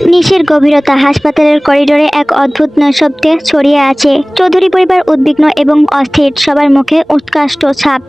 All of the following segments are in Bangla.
নিশির গভীরতা হাসপাতালের করিডোরে এক অদ্ভুত নৈশব্দে ছড়িয়ে আছে। চৌধুরী পরিবার উদ্বিগ্ন এবং অস্থির, সবার মুখে উৎকাষ্ট ছাপ।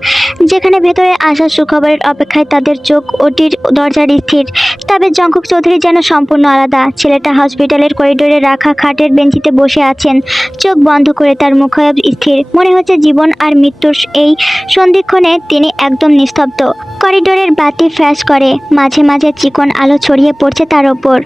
যেখানে ভেতরে আসা সুখবরের অপেক্ষায় তাদের চোখ ওটির দরজার স্থির। তবে জঙ্কুক চৌধুরী যেন সম্পূর্ণ আলাদা। ছেলেটা হসপিটালের করিডোরে রাখা খাটের বেঞ্চিতে বসে আছেন। চোখ বন্ধ করে তার মুখায়ব স্থির। মনে হচ্ছে জীবন আর মৃত্যুর এই সন্ধিক্ষণে তিনি একদম নিস্তব্ধ। করিডোরের বাতি ফ্ল্যাশ করে। মাঝে মাঝে চিকন আলো ছড়িয়ে পড়ছে তার ওপর।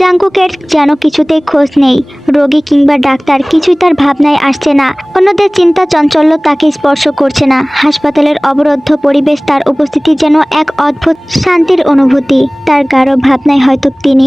জাঙ্কুকের যেন কিছুতেই খোঁজ নেই। রোগী কিংবা ডাক্তার কিছুই তার ভাবনায় আসছে না। অন্যদের চিন্তা চঞ্চল্য তাকে স্পর্শ করছে না। হাসপাতালের অবরুদ্ধ পরিবেশ তার উপস্থিতি যেন এক অদ্ভুত শান্তির অনুভূতি। তার গাঢ় ভাবনায় হয়তো তিনি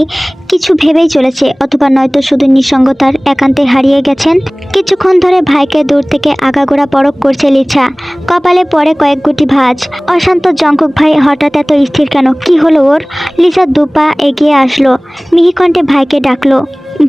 কিছু ভেবেই চলেছে, অথবা নয়তো শুধু নিঃসঙ্গতার একান্তে হারিয়ে গেছেন? কিছুক্ষণ ধরে ভাইকে দূর থেকে আগাগোড়া পরক করছে লিছা কপালে পরে কয়েক গুটি ভাজ। অশান্ত জঙ্কক ভাই হঠাৎ এত স্থির কেন? কি হলো ওর? লিসা দুপা এগিয়ে আসলো। মিহিকণ্ঠে ভাইকে ডাকলো,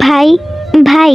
ভাই ভাই।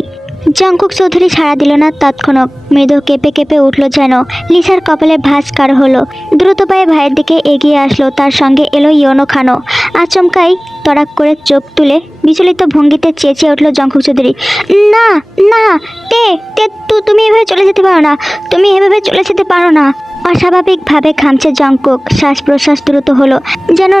জঙ্কুক চৌধুরী ছাড়া দিল না তৎক্ষণক মৃদু কেঁপে কেঁপে উঠল যেন। লিসার কপালে ভাঁজ কার হলো। দ্রুত পায়ে ভাইয়ের দিকে এগিয়ে আসলো, তার সঙ্গে এলো ইয়নো খানো আচমকাই তড়াক করে চোখ তুলে বিচলিত ভঙ্গিতে চেঁচিয়ে উঠল জঙ্কুক চৌধুরী। না না তে তে তু- তুমি এভাবে চলে যেতে পারো না। তুমি এভাবে চলে যেতে পারো না। অস্বাভাবিকভাবে ঘামছে জঙ্কুক শ্বাস প্রশ্বাস দ্রুত হলো। যেন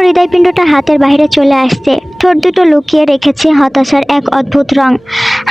হৃদয়পিণ্ডটা হাতের বাইরে চলে আসছে। ঠোঁট দুটো লুকিয়ে রেখেছে হতাশার এক অদ্ভুত রং।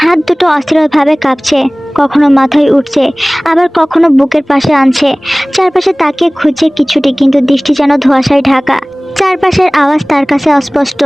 হাত দুটো অস্থিরভাবে কাঁপছে, কখনো মাথায় উঠছে, আবার কখনো বুকের পাশে আনছে। চারপাশে তাকিয়ে খুঁজছে কিছুটি, কিন্তু দৃষ্টি যেন ধোঁয়াশায় ঢাকা। চারপাশের আওয়াজ তার কাছে অস্পষ্ট,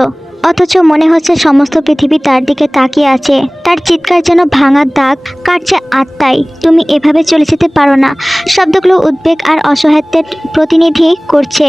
অথচ মনে হচ্ছে সমস্ত পৃথিবী তার দিকে তাকিয়ে আছে। তার চিৎকার যেন ভাঙার দাগ, কাটছে আত্মায়। তুমি এভাবে চলে যেতে পারো না। শব্দগুলো উদ্বেগ আর অসহায়ত্বের প্রতিনিধি করছে।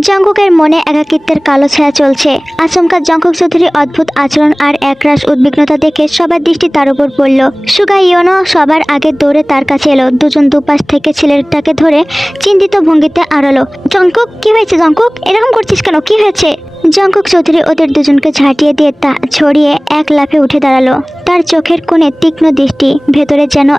জঙ্কুকের মনে একাকিত্বের কালো ছায়া চলছে। আচমকা জঙ্গক চৌধুরীর অদ্ভুত আচরণ আর একরাশ উদ্বিগ্নতা দেখে সবার দৃষ্টি তার উপর পড়ল। সুগা ইয়নো সবার আগে দৌড়ে তার কাছে এলো। দুজন দুপাশ থেকে ছেলেটাকে ধরে চিন্তিত ভঙ্গিতে আড়ালো। জঙ্কক কি হয়েছে জঙ্কক এরকম করছিস কেন? কি হয়েছে? জঙ্কুক চৌধুরী ওদের দুজনকে ঝাঁটিয়ে দিয়ে তা ছড়িয়ে এক লাফে উঠে দাঁড়াল। তার চোখের কোণে তীক্ষ্ণ দৃষ্টি, ভেতরে যেন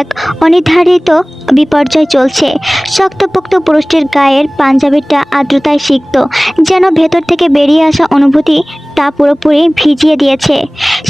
এক অনির্ধারিত বিপর্যয় চলছে। শক্তপোক্ত পুরুষটির গায়ের পাঞ্জাবিটা আর্দ্রতায় সিক্ত, যেন ভেতর থেকে বেরিয়ে আসা অনুভূতি তা পুরোপুরি ভিজিয়ে দিয়েছে।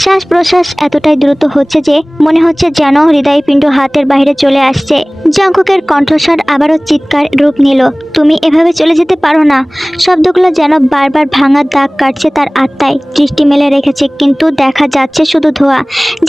শ্বাস প্রশ্বাস এতটাই দ্রুত হচ্ছে যে মনে হচ্ছে যেন হৃদয়পিণ্ড হাতের বাইরে চলে আসছে। জঙ্কুকের কণ্ঠস্বর আবারও চিৎকার রূপ নিল। তুমি এভাবে চলে যেতে পারো না। শব্দগুলো যেন বারবার ভাঙার দাগ কাটছে তার আত্মায়। দৃষ্টি মেলে রেখেছে, কিন্তু দেখা যাচ্ছে শুধু ধোয়া।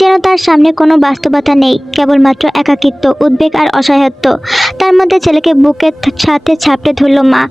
যেন তার সামনে কোনো বাস্তবতা নেই, কেবলমাত্র একাকিত্ব, উদ্বেগ আর অসহায়ত্ব। তার মধ্যে ছেলেকে বুকের সাথে ছাপড়ে ধরল মা।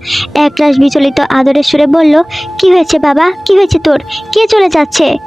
একরাশ বিচলিত আদরের সুরে বলল, কি হয়েছে বাবা? কি হয়েছে তোর? কে চলে যাচ্ছে?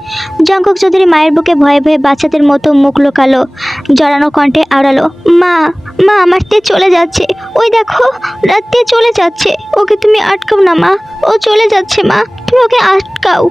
জঙ্কক চৌধুরী মায়ের বুকে ভয়ে ভয়ে বাচ্চাদের মতো মুখ লোকালো, জড়ানো কণ্ঠে আড়ালো মা মা, আমার তে চলে যাচ্ছে। ওই দেখো, রাতে চলে যাচ্ছে। ওকে তুমি আটকাও না, মা। ও চলে যাচ্ছে, মা। তুমি ওকে আটকাও।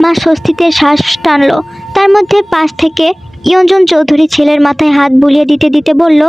মা স্বস্তিতে শ্বাস টানলো। তার মধ্যে পাশ থেকে ইয়ঞ্জন চৌধুরী ছেলের মাথায় হাত বুলিয়ে দিতে দিতে বলল,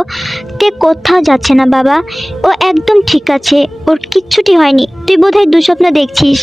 তে কোথাও যাচ্ছে না বাবা। ও একদম ঠিক আছে। ওর কিচ্ছুটি হয়নি। তুই বোধহয় দুস্বপ্ন দেখছিস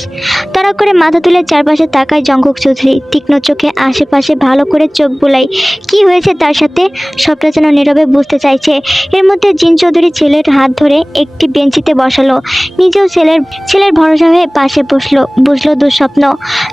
তারা করে মাথা তুলে চারপাশে তাকায় জঙ্কুক চৌধুরী। তীক্ষ্ণ চোখে আশেপাশে ভালো করে চোখ বুলাই। কি হয়েছে তার সাথে? সবটা যেন নীরবে বুঝতে চাইছে। এর মধ্যে জিন চৌধুরী ছেলের হাত ধরে একটি বেঞ্চিতে বসালো। নিজেও ছেলের ছেলের ভরসা হয়ে পাশে বসল, বুঝলো দুঃস্বপ্ন।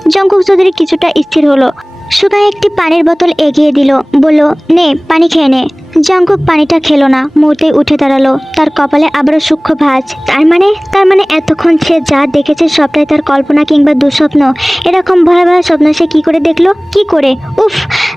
জঙ্কুক চৌধুরী কিছুটা স্থির হলো। সুগায় একটি পানির বোতল এগিয়ে দিল। বলল, নে, পানি খেয়ে নে। জঙ্কুক পানিটা খেলো না, মুহূর্তে উঠে দাঁড়াল। তার কপালে আবারও সূক্ষ্ম ভাঁজ। তার মানে তার মানে এতক্ষণ সে যা দেখেছে সবটাই তার কল্পনা কিংবা দুঃস্বপ্ন। এরকম ভয়াবহ স্বপ্ন সে কি করে দেখল? কি করে? উফ!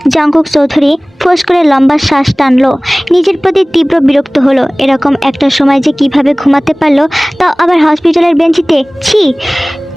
জঙ্কুক চৌধুরী ফোঁস করে লম্বা শ্বাস টানলো। নিজের প্রতি তীব্র বিরক্ত হলো। এরকম একটা সময় যে কীভাবে ঘুমাতে পারল তাও আবার হসপিটালের বেঞ্চিতে? ছি!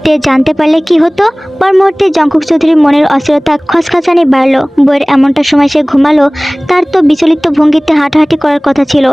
তে জানতে পারলে কি হতো? পর মুহূর্তে জঙ্কুক চৌধুরীর মনের অস্থিরতা খসখসানি বাড়লো। বইয়ের এমনটা সময় সে ঘুমালো, তার তো বিচলিত ভঙ্গিতে হাঁটাহাঁটি করার কথা ছিল।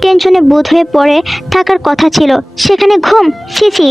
টেনশনে বোধ হয়ে পড়ে থাকার কথা ছিল। সেখানে ঘুম? ছিছি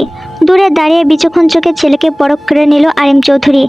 দূরে দাঁড়িয়ে বিচক্ষণ চোখে ছেলেকে পরক করে নিল আরিম চৌধুরী।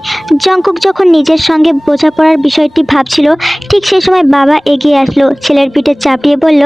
জঙ্কুক যখন নিজের সঙ্গে বোঝাপড়ার বিষয়টি ভাবছিল, ঠিক সেই সময় বাবা এগিয়ে আসলো, ছেলের পিঠে চাপিয়ে বলল,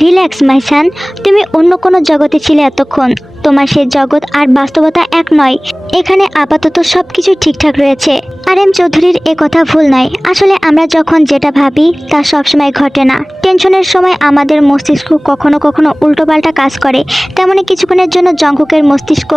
রিল্যাক্স, মাই সান। তুমি অন্য কোনো জগতে ছিলে এতক্ষণ। তোমার সে জগৎ আর বাস্তবতা এক নয়। এখানে আপাতত সব কিছু ঠিকঠাক রয়েছে। আর এম চৌধুরীর এ কথা ভুল নয়। আসলে আমরা যখন যেটা ভাবি, তা সবসময় ঘটে না। টেনশনের সময় আমাদের মস্তিষ্ক কখনো কখনো উল্টোপাল্টা কাজ করে। তেমনি কিছুক্ষণের জন্য জঙ্কুকের মস্তিষ্ক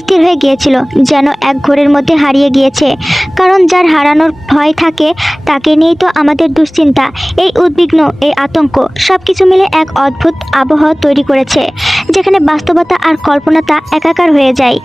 স্থির হয়ে গিয়েছিল, যেন এক ঘোরের মধ্যে হারিয়ে গিয়েছে। কারণ যার হারানোর ভয় থাকে, তাকে নিয়েই তো আমাদের দুশ্চিন্তা, এই উদ্বিগ্ন, এই আতঙ্ক। সব কিছু মিলে এক অদ্ভুত আবহাওয়া তৈরি করেছে, যেখানে বাস্তবতা আর কল্পনাটা একাকার হয়ে যায়।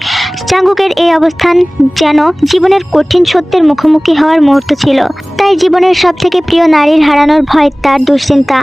চাঙ্গুকের এই অবস্থান যেন জীবনের কঠিন সত্যের মুখোমুখি হওয়ার মুহূর্ত ছিল। তাই জীবনের সব থেকে প্রিয় নারীর হারানোর ভয় তার দুশ্চিন্তা।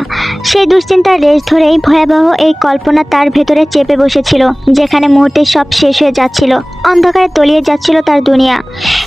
সেই দুশ্চিন্তার রেশ ধরেই ভয়াবহ এই কল্পনা তার ভেতরে চেপে বসেছিল, যেখানে মুহূর্তে সব শেষ হয়ে যাচ্ছিল, অন্ধকারে তলিয়ে যাচ্ছিল তার দুনিয়া।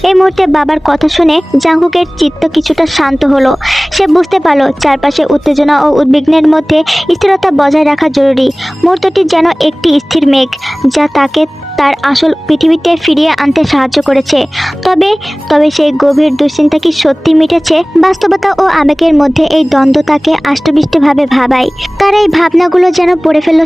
এই মুহূর্তে বাবার কথা শুনে জাঙ্কুকের চিত্ত কিছুটা শান্ত হলো। সে বুঝতে পারল, চারপাশে উত্তেজনা ও উদ্বিগ্নের মধ্যে স্থিরতা বজায় রাখা জরুরি। মুহূর্তটি যেন একটি স্থির মেঘ যা তাকে তার আসল পৃথিবীতে ফিরিয়ে আনতে সাহায্য করেছে। তবে তবে সেই গভীর দুশ্চিন্তা কি সত্যি মিটেছে? বাস্তবতা ও আবেগের মধ্যে এই দ্বন্দ্ব তাকে আষ্টবিষ্টভাবে ভাবায়। তার এই ভাবনাগুলো যেন পড়ে ফেলল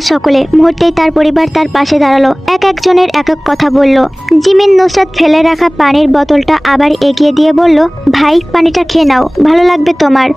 সকলে। মুহূর্তেই তার পরিবার তার পাশে দাঁড়াল। এক একজনের এক এক কথা বলল। জিমিন নুসরাত ফেলে রাখা পানির বোতলটা আবার এগিয়ে দিয়ে বলল, ভাই, পানিটা খেয়ে নাও। ভালো লাগবে তোমার।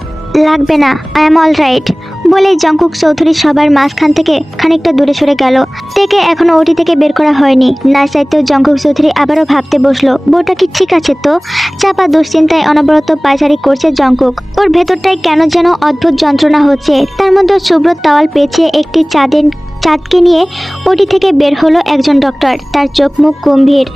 লাগবে না আই এম অল রাইট বলে জঙ্কুক চৌধুরী সবার মাঝখান থেকে খানিকটা দূরে সরে গেল। তেকে এখনও ওটি থেকে বের করা হয়নি। না চাইতেও জঙ্কুক চৌধুরী আবারও ভাবতে বসল, বউটা কি ঠিক আছে তো? চাপা দুশ্চিন্তায় অনবরত পায়চারি করছে জঙ্কুক ওর ভেতরটায় কেন যেন অদ্ভুত যন্ত্রণা হচ্ছে। তার মধ্যে সুব্রত তাওয়াল পেঁচিয়ে একটি চাঁদের চাঁদকে নিয়ে ওটি থেকে বের হলো একজন ডক্টর তার চোখ মুখ গম্ভীর।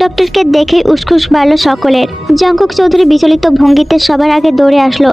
ডক্টরকে দেখে উসখুস বাড়ল সকলের। জঙ্কুক চৌধুরী বিচলিত ভঙ্গিতে সবার আগে দৌড়ে আসলো।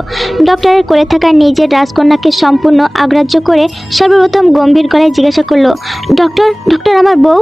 ডক্টরের কোলে থাকা নিজের রাজকন্যাকে সম্পূর্ণ আগ্রাহ্য করে সর্বপ্রথম গম্ভীর গলায় জিজ্ঞাসা করল ডক্টর ডক্টর আমার বউ?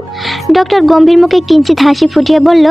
ডক্টর গম্ভীর মুখে কিঞ্চিত হাসি ফুটিয়ে বলল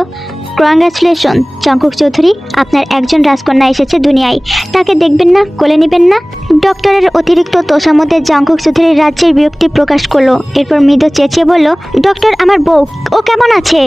কংগ্রাচুলেশন জঙ্কুক চৌধুরী, আপনার একজন রাজকন্যা এসেছে দুনিয়ায়। তাকে দেখবেন না, কোলে নেবেন না। ডক্টরের অতিরিক্ত তোষামতে জঙ্কুক চৌধুরীর রাজ্যের বিরক্তি প্রকাশ করল এরপর মৃদু চেঁচিয়ে বলল, ডক্টর, আমার বউ, ও কেমন আছে?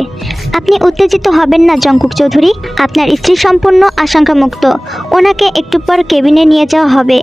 আপনি উত্তেজিত হবেন না জঙ্কুক চৌধুরী। আপনার স্ত্রী সম্পূর্ণ আশঙ্কামুক্ত। ওনাকে একটু পর কেবিনে নিয়ে যাওয়া হবে।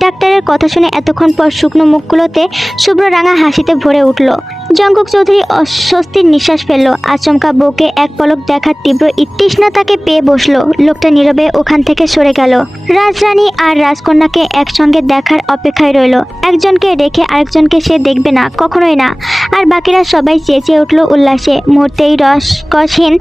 ডাক্তারের কথা শুনে এতক্ষণ পর শুকনো মুখগুলোতে শুভ্র রাঙা হাসিতে ভরে উঠল। জঙ্কুক চৌধুরী অস্বস্তির নিঃশ্বাস ফেলল। আচমকা বউকে এক পলক দেখার তীব্র তৃষ্ণা তাকে পেয়ে বসল। লোকটা নীরবে ওখান থেকে সরে গেল। রাজরানী আর রাজকন্যাকে একসঙ্গে দেখার অপেক্ষায় রইল। একজনকে রেখে আরেকজনকে সে দেখবে না। কখনোই না। আর বাকিরা সবাই চেঁচিয়ে উঠল উল্লাসে। মুহূর্তেই রস কসহীন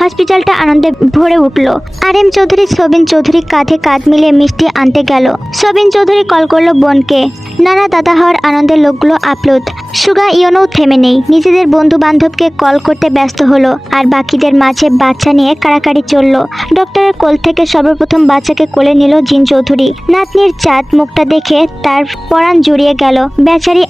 হসপিটালটা আনন্দে ভরে উঠল। আর এম চৌধুরী, সবিন চৌধুরী কাঁধে কাঁধ মিলিয়ে মিষ্টি আনতে গেল। সবিন চৌধুরী কল করল বোনকে। নানা দাদা হওয়ার আনন্দের লোকগুলো আপলোড সুগা ইয়নও থেমে নেই। নিজেদের বন্ধু বান্ধবকে কল করতে ব্যস্ত হলো। আর বাকিদের মাঝে বাচ্চা নিয়ে কাড়াকাড়ি চলল। ডক্টরের কোল থেকে সর্বপ্রথম বাচ্চাকে কোলে নিল জিন চৌধুরী। নাতনির চাঁদ মুখটা দেখে তার পরাণ জুড়িয়ে গেল। বেচারি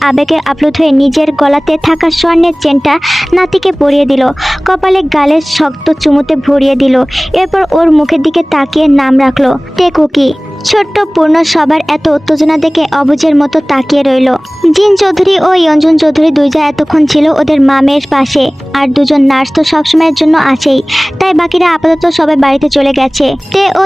আবেগে আপ্লুত হয়ে নিজের গলাতে থাকা স্বর্ণের চেনটা নাতিকে পরিয়ে দিল। কপালে গালে শক্ত চুমুতে ভরিয়ে দিল। এরপর ওর মুখের দিকে তাকিয়ে নাম রাখল টেকুকি ছোট্ট পূর্ণ সবার এত উত্তেজনা দেখে অবুজের মতো তাকিয়ে রইল। জিন চৌধুরী ও ইয়ঞ্জন চৌধুরী দুইজা এতক্ষণ ছিল ওদের মামের পাশে। আর দুজন নার্স তো সবসময়ের জন্য আছেই। তাই বাকিরা আপাতত সবাই বাড়িতে চলে গেছে। তে ও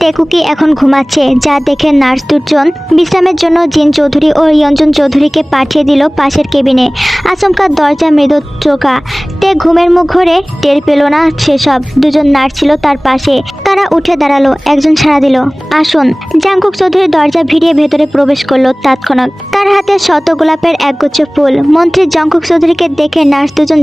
তেকুকি এখন ঘুমাচ্ছে, যা দেখে নার্স দুজন বিশ্রামের জন্য জিন চৌধুরী ও ইয়ঞ্জন চৌধুরীকে পাঠিয়ে দিল পাশের কেবিনে। আচমকা দরজা মৃদু চোকা তে ঘুমের মুখ ঘরে, টের পেল না সেসব। দুজন নার্স ছিল তার পাশে। তারা উঠে দাঁড়াল, একজন সাড়া দিল। আসুন। জাংকুক চৌধুরী দরজা ভিড়িয়ে ভেতরে প্রবেশ করল তৎক্ষণাৎ। তার হাতে শত গোলাপের একগুচ্ছ ফুল। মন্ত্রী জঙ্কুক চৌধুরীকে দেখে নার্স দুজন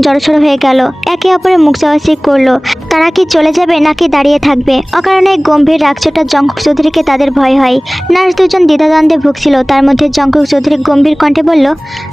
জড়সড় হয়ে গেল। একে অপরে মুখ চাওয়াচি করল। তারা কি চলে যাবে নাকি দাঁড়িয়ে থাকবে? অকারণে গম্ভীর রাগচোটা জঙ্কুক চৌধুরীকে তাদের ভয় হয়। নার্স দুজন দ্বিধাদ্বন্দ্বে ভুগছিল। তার মধ্যে জঙ্কুক চৌধুরী গম্ভীর কণ্ঠে বলল,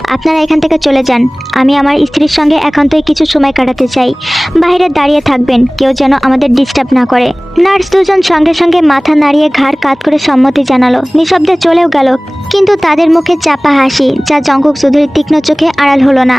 আপনারা এখান থেকে চলে যান। আমি আমার স্ত্রীর সঙ্গে একান্তই কিছু সময় কাটাতে চাই। বাইরে দাঁড়িয়ে থাকবেন। কেউ যেন আমাদের ডিস্টার্ব না করে। নার্স দুজন সঙ্গে সঙ্গে মাথা নাড়িয়ে ঘাড় কাত করে সম্মতি জানালো। নিঃশব্দে চলেও গেল। কিন্তু তাদের মুখে চাপা হাসি, যা জঙ্কুক চৌধুরীর তীক্ষ্ণ চোখে আড়াল হলো না।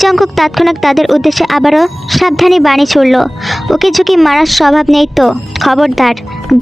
জঙ্কুক তাৎক্ষণিক তাদের উদ্দেশ্যে আবারও সাবধানী বাণী ছুড়ল উকি ঝুঁকি মারার স্বভাব নেই তো, খবরদার।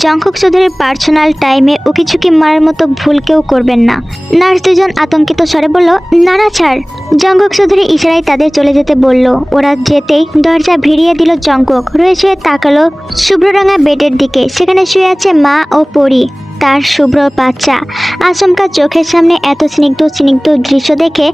জঙ্কুক চৌধুরীর পার্সোনাল টাইমে উকি ঝুঁকি মারার মতো ভুল কেউ করবেন না। নার্স দুজন আতঙ্কিত স্বরে বলল, নানা ছাড়। জঙ্কুক চৌধুরী ইশারায় তাদের চলে যেতে বলল, ওরা যেতেই দরজা ভিড়িয়ে দিল জঙ্কুক। রয়ে শুয়ে তাকালো শুভ্ররাঙা বেডের দিকে, সেখানে শুয়ে আছে মা ও পরি। তার শুভ্র বাচ্চা। আচমকা চোখের সামনে এত স্নিগ্ধ স্নিগ্ধ দৃশ্য দেখে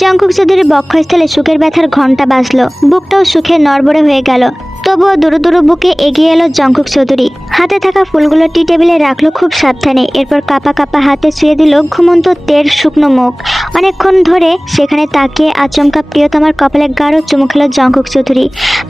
জঙ্কুক চৌধুরীর বক্ষস্থলে সুখের ব্যথার ঘণ্টা বাজলো। বুকটাও সুখে নড়বড়ে হয়ে গেল। তবুও দুরু দুরু বুকে এগিয়ে এলো জঙ্কুক চৌধুরী। হাতে থাকা ফুলগুলো টি টেবিলে রাখল খুব সাবধানে। এরপর কাপা কাপা হাতে ছুঁয়ে দিল ঘুমন্ত তের শুকনো মুখ। অনেকক্ষণ ধরে সেখানে তাকিয়ে আচমকা প্রিয়তমার কপালে গাঢ় চুমু খেলো জঙ্কুক চৌধুরী।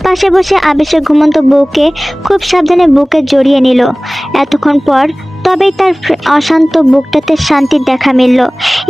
পাশে বসে আবেশে ঘুমন্ত বউকে খুব সাবধানে বুকে জড়িয়ে নিল। এতক্ষণ পর তবেই তার অশান্ত বুকটাতে শান্তির দেখা মিলল।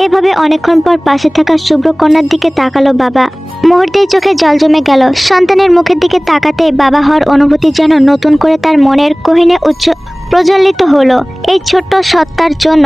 এভাবে অনেকক্ষণ পর পাশে থাকা শুভ্রকন্যার দিকে তাকালো বাবা। মুহূর্তেই চোখে জল জমে গেল। সন্তানের মুখের দিকে তাকাতে বাবা হওয়ার অনুভূতি যেন নতুন করে তার মনের কহিনে উচ্চ প্রজ্বলিত হলো। এই ছোট্ট সত্তার জন্য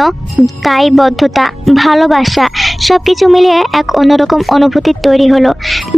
দায়বদ্ধতা, ভালোবাসা সব কিছু মিলিয়ে এক অন্যরকম অনুভূতি তৈরি হলো।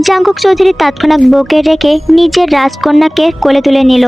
জাঙ্কুক চৌধুরী তৎক্ষণাৎ বুকে রেখে নিজের রাজকন্যাকে কোলে তুলে নিল।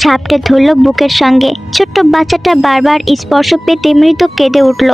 ঝাপটে ধরল বুকের সঙ্গে। ছোট্ট বাচ্চাটা বারবার স্পর্শ পেতে মৃত কেঁদে উঠল।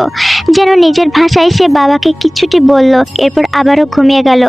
যেন নিজের ভাষায় সে বাবাকে কিছুটি বলল, এরপর আবারও ঘুমিয়ে গেল।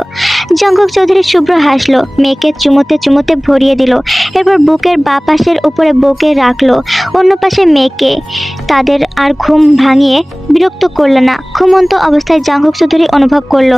জঙ্গক চৌধুরী শুভ্র হাসলো, মেয়েকে চুমোতে চুমোতে ভরিয়ে দিল, এরপর বুকের বা পাশের উপরে বউকে রাখল। অন্য পাশে মেয়েকে তাদের আর ঘুম ভাঙিয়ে বিরক্ত করল না, ঘুমন্ত অবস্থায় জাঙ্গক চৌধুরী অনুভব করল,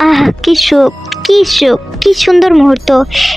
আহ, কি সুখ কি সুখ, কি সুন্দর মুহূর্ত।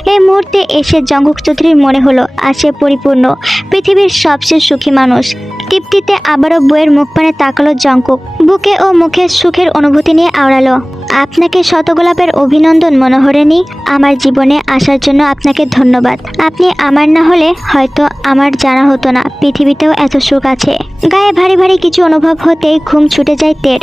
এই মুহূর্তে এসে জঙ্গক চৌধুরীর মনে হলো আছে পরিপূর্ণ, পৃথিবীর সবচেয়ে সুখী মানুষ। তৃপ্তিতে আবারও বইয়ের মুখ পানে তাকালো জঙ্কুক বুকে ও মুখে সুখের অনুভূতি নিয়ে আওড়ালো। আপনাকে শতগোলাপের অভিনন্দন মনোহরেনি আমার জীবনে আসার জন্য আপনাকে ধন্যবাদ। আপনি আমার না হলে হয়তো আমার জানা হতো না। পৃথিবীতেও এত সুখ আছে। গায়ে ভারী ভারী কিছু অনুভব হতেই ঘুম ছুটে যায় তের।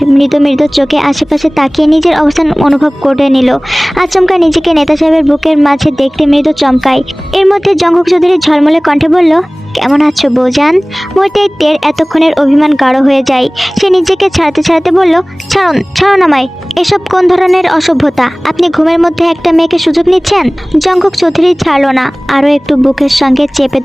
মৃদু মৃদু চোখে আশেপাশে তাকিয়ে নিজের অবস্থান অনুভব করে নিল। আচমকা নিজেকে নেতা সাহেবের বুকের মাঝে দেখতে মৃদু চমকায়। এর মধ্যে জঙ্গক চৌধুরী ঝলমলে কণ্ঠে বলল কেমন আছো বৌজান? মুহূর্তে তের এতক্ষণের অভিমান গাঢ় হয়ে যায়। সে নিজেকে ছাড়াতে ছাড়াতে বলল, ছাড়ুন ছাড়ুন আমায়। এসব কোন ধরনের অসভ্যতা? আপনি ঘুমের মধ্যে একটা মেয়েকে সুযোগ নিচ্ছেন? জঙ্গক চৌধুরী ছাড়লো না, আরও একটু বুকের সঙ্গে চেপে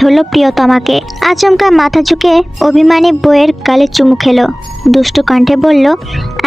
ধরলো প্রিয়তমাকে। আচমকা মাথা ঝুঁকে অভিমানী বইয়ের গালে চুমু খেলো। দুষ্টু কণ্ঠে বলল,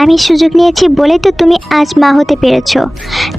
আমি সুযোগ নিয়েছি বলেই তো তুমি আজ মা হতে পেরেছ।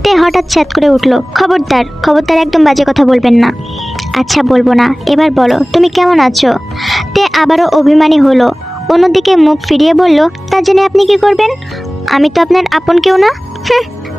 তে হঠাৎ ছ্যাত করে উঠল, খবরদার খবরদার একদম বাজে কথা বলবেন না। আচ্ছা বলব না। এবার বলো, তুমি কেমন আছো? তে আবারও অভিমানী হলো। অন্যদিকে মুখ ফিরিয়ে বলল, তা জেনে আপনি কি করবেন? আমি তো আপনার আপন কেউ না।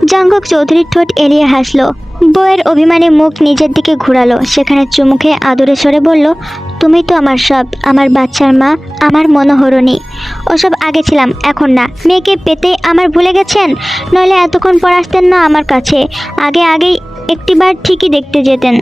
জাঙ্গক চৌধুরীর ঠোঁট এড়িয়ে হাসলো। বইয়ের অভিমানী মুখ নিজের দিকে ঘুরালো। সেখানে চুমুখে আদরে সরে বলল, তুমি তো আমার সব, আমার বাচ্চার মা, আমার মনোহরণী। ওসব আগে ছিলাম, এখন না। মেয়েকে পেতে আমার ভুলে গেছেন? নইলে এতক্ষণ পর আসতেন না আমার কাছে। আগে আগেই একটিবার ঠিকই দেখতে যেতেন।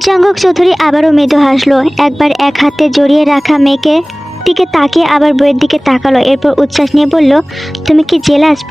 জাঙ্গক চৌধুরী আবারও মৃদু হাসলো। একবার এক হাতে জড়িয়ে রাখা মেয়েকে দিকে তাকিয়ে আবার বইয়ের দিকে তাকালো। এরপর উচ্ছ্বাস নিয়ে বলল, তুমি কি জেলে আসব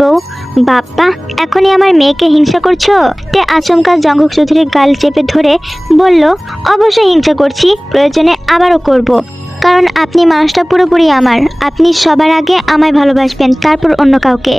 বাপ্পা, এখনই আমার মেয়েকে হিংসা করছ? তে আচমকা জঙ্গক চৌধুরী গাল চেপে ধরে বলল, অবশ্যই হিংসা করছি, প্রয়োজনে আবারও করব। কারণ আপনি মানুষটা পুরোপুরি আমার। আপনি সবার আগে আমায় ভালোবাসবেন, তারপর অন্য কাউকে।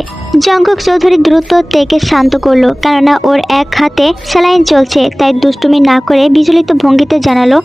জঙ্গক চৌধুরী দ্রুত তেকে শান্ত করল, কেননা ওর এক হাতে স্যালাইন চলছে, তাই দুষ্টুমি না করে বিচলিত ভঙ্গিতে জানালো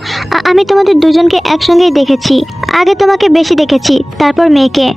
আমি তোমাদের দুজনকে একসঙ্গেই দেখেছি। আগে তোমাকে বেশি দেখেছি, তারপর মেয়েকে।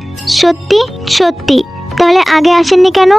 সত্যি? সত্যি। তাহলে আগে আসেননি কেন?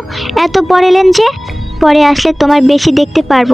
এত পরে এলেন যে? পরে আসলে তোমার বেশি দেখতে পারব।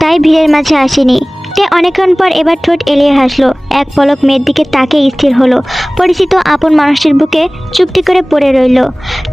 তাই ভিড়ের মাঝে আসেনি। সে অনেকক্ষণ পর এবার ঠোঁট এলিয়ে হাসলো। এক পলক মেয়ের দিকে তাকে স্থির হলো। পরিচিত আপন মানুষটির বুকে চুপটি করে পড়ে রইল।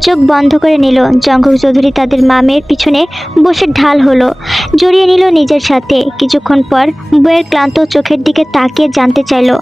চোখ বন্ধ করে নিল। জঙ্গক চৌধুরী তাদের মামের পিছনে বসে ঢাল হলো। জড়িয়ে নিল নিজের সাথে। কিছুক্ষণ পর বইয়ের ক্লান্ত চোখের দিকে তাকিয়ে জানতে চাইলো,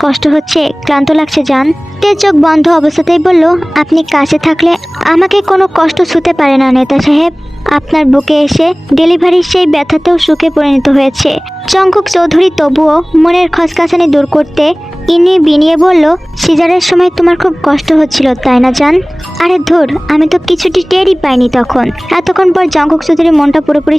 কষ্ট হচ্ছে? ক্লান্ত লাগছে, জান? তে চোখ বন্ধ অবস্থাতেই বলল, আপনি কাছে থাকলে আমাকে কোনো কষ্ট ছুতে পারে না নেতা সাহেব। আপনার বুকে এসে ডেলিভারির সেই ব্যথাতেও সুখে পরিণত হয়েছে। চঙ্কুক চৌধুরী তবুও মনের খসকাসানি দূর করতে ইনি বিনিয়ে বলল, সিজারের সময় তোমার খুব কষ্ট হচ্ছিল, তাই না জান? আরে ধুর, আমি তো কিছুটি টেরই পাইনি তখন। এতক্ষণ পর জঙ্কুক চৌধুরীর মনটা পুরোপুরি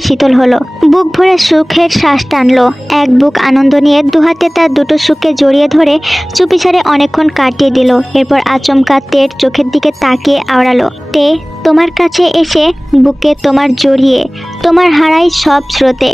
শীতল হলো। বুক ভরে সুখের শ্বাস টানলো। এক বুক আনন্দ নিয়ে দুহাতে তার দুটো সুখকে জড়িয়ে ধরে চুপি ছাড়ে অনেকক্ষণ কাটিয়ে দিল। এরপর আচমকা তের চোখের দিকে তাকিয়ে আওড়ালো। তে তোমার কাছে এসে বুকে তোমার জড়িয়ে, তোমার হারাই সব স্রোতে।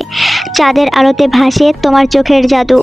চাঁদের আলোতে ভাসে তোমার চোখের জাদু।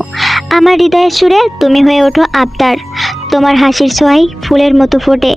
আমার হৃদয়ের সুরে তুমি হয়ে ওঠো আবদার। তোমার হাসির ছোঁয়াই ফুলের মতো ফোটে।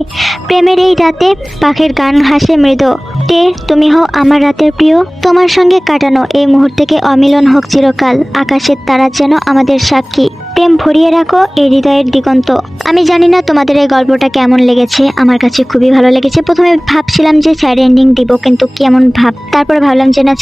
প্রেমের এই রাতে পাখির গান হাসে মৃদু। তে তুমি হও আমার রাতের প্রিয়। তোমার সঙ্গে কাটানো এই মুহূর্তকে অমিলন হোক চিরকাল। আকাশের তারা যেন আমাদের সাক্ষী। প্রেম ভরিয়ে রাখো এই হৃদয়ের দিগন্ত। আমি জানি না তোমাদের এই গল্পটা কেমন লেগেছে, আমার কাছে খুবই ভালো লেগেছে। প্রথমে ভাবছিলাম যে স্যাড এন্ডিং দিব, কিন্তু কেমন ভাব, তারপর ভাবলাম যে না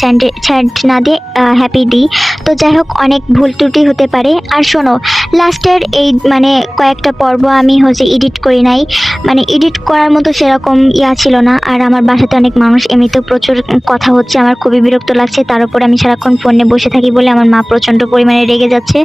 স্যাড না দিয়ে হ্যাপি দিই। তো যাই হোক, অনেক ভুল ত্রুটি হতে পারে। আর শোনো, লাস্টের এই মানে কয়েকটা পর্ব আমি হচ্ছে এডিট করি নাই। মানে এডিট করার মতো সেরকম ইয়া ছিল না। আর আমার বাসাতে অনেক মানুষ, এমনিতেও প্রচুর কথা হচ্ছে, আমার খুবই বিরক্ত লাগছে। তার উপর আমি সারাক্ষণ ফোনে বসে থাকি বলে আমার মা প্রচণ্ড পরিমাণে রেগে যাচ্ছে।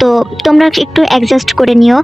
তো তোমরা একটু অ্যাডজাস্ট করে নিও।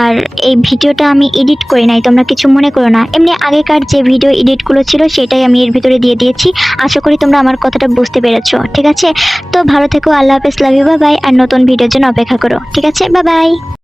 আর এই ভিডিওটা আমি এডিট করি নাই, তোমরা কিছু মনে করো না। এমনি আগেকার যে ভিডিও এডিটগুলো ছিল, সেটাই আমি এর ভিতরে দিয়ে দিয়েছি। আশা করি তোমরা আমার কথাটা বুঝতে পেরেছ, ঠিক আছে? তো ভালো থেকো, আল্লাহ হাফেজ লাভ ইউ বাই আর নতুন ভিডিওর জন্য অপেক্ষা করো, ঠিক আছে? বাবাই বাই